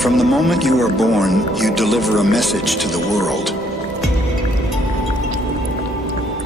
From the moment you are born, you deliver a message to the world.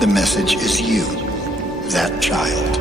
The message is you, that child.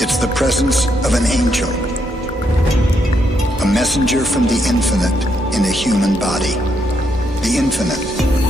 It's the presence of an angel, a messenger from the infinite in a human body. The infinite,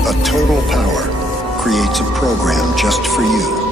a total power, creates a program just for you.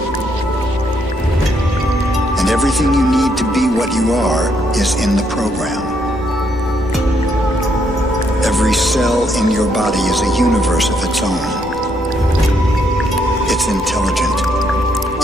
And everything you need to be what you are is in the program. Every cell in your body is a universe of its own. It's intelligent.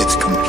It's complete.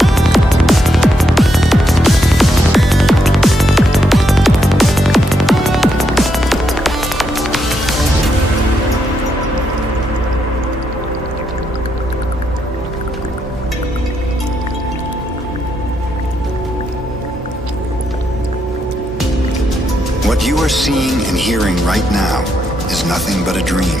seeing and hearing right now is nothing but a dream.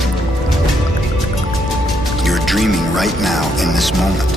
You're dreaming right now in this moment.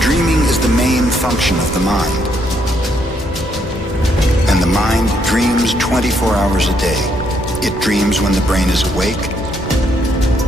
Dreaming is the main function of the mind. And the mind dreams 24 hours a day. It dreams when the brain is awake,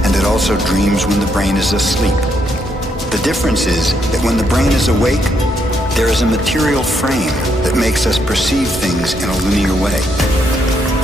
and it also dreams when the brain is asleep. The difference is that when the brain is awake, there is a material frame that makes us perceive things in a linear way.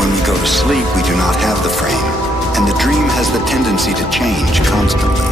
When we go to sleep, we do not have the frame, and the dream has the tendency to change constantly.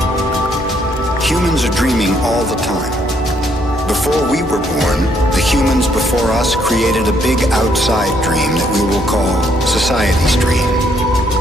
Humans are dreaming all the time. Before we were born, the humans before us created a big outside dream that we will call society's dream,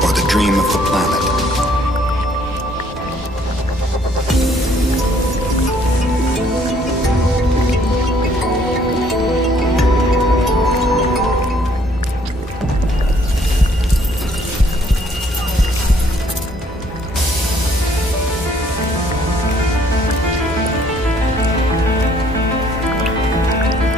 or the dream of the planet.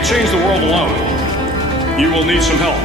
can't change the world alone. You will need some help.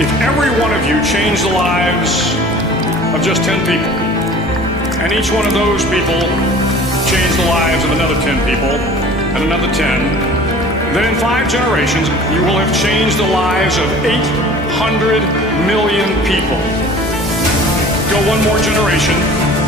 If every one of you changed the lives of just 10 people, and each one of those people changed the lives of another 10 people, and another 10, then in five generations, you will have changed the lives of 800 million people. Go one more generation,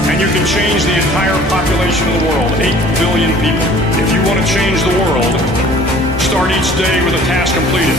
and you can change the entire population of the world, 8 billion people. If you want to change the world, start each day with a task completed.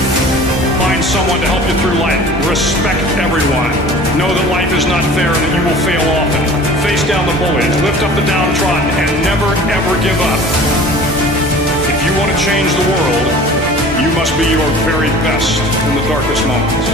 Find someone to help you through life. Respect everyone. Know that life is not fair and that you will fail often. Face down the bullies, lift up the downtrodden, and never, ever give up. If you want to change the world, you must be your very best in the darkest moments.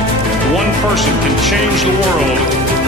One person can change the world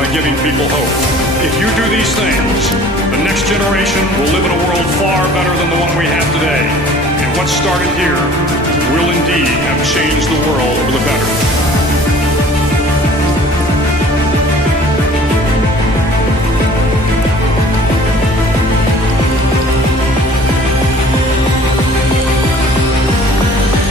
by giving people hope. If you do these things, the next generation will live in a world far better than the one we have today. And what started here will indeed have changed the world for the better.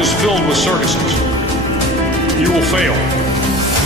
Is filled with circuses. You will fail.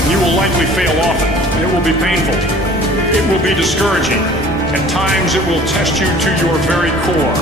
You will likely fail often. It will be painful. It will be discouraging. At times, it will test you to your very core.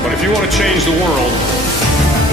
But if you want to change the world,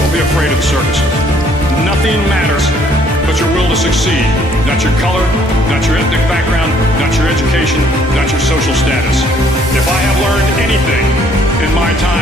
don't be afraid of the circuses. Nothing matters but your will to succeed. Not your color, not your ethnic background, not your education, not your social status. If I have learned anything in my time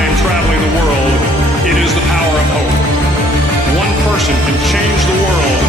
person can change the world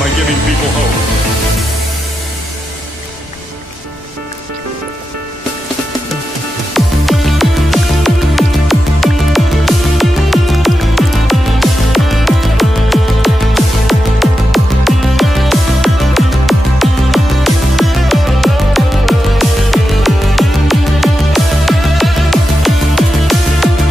by giving people hope.